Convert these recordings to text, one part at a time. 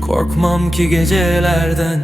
Korkmam ki gecelerden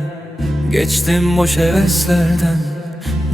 Geçtim boş heveslerden.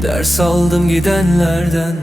Ders aldım gidenlerden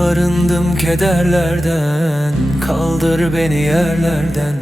Arındım kederlerden. Kaldır beni yerlerden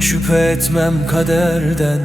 Şüphe etmem kaderden.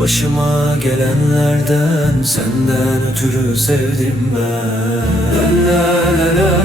Başıma gelenlerden Senden ötürü sevdim ben. La la la la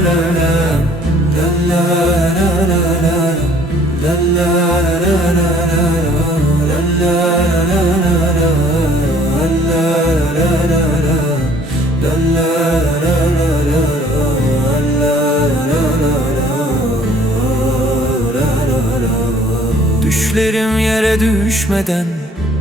Düşlerim yere düşmeden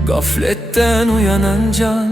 Gafletten uyanınca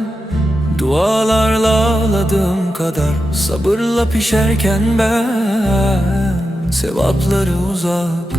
Dualarla ağladığım kadar Sabırla pişerken ben Sevapları uzak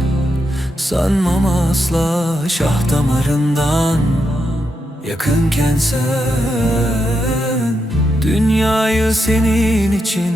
Sanmam asla şah damarından. Yakınken sen Dünyayı senin için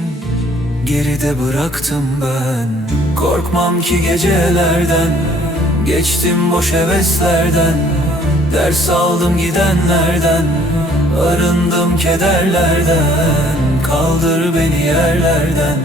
Geride bıraktım ben. Korkmam ki gecelerden Geçtim boş heveslerden. Ders aldım gidenlerden Arındım kederlerden. Kaldır beni yerlerden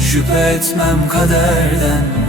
Şüphe etmem kaderden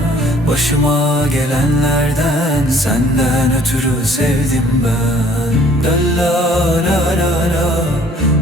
Başıma gelenlerden Senden ötürü sevdim ben La la la la la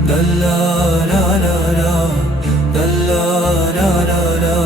La la la la la La la la la la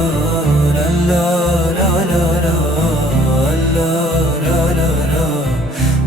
La la la la la La la la la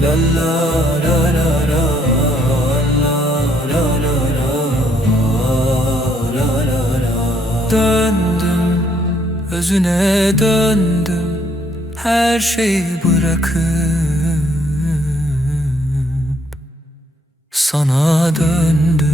La la la la la La özüne döndüm her şeyi bırakıp. Sana döndüm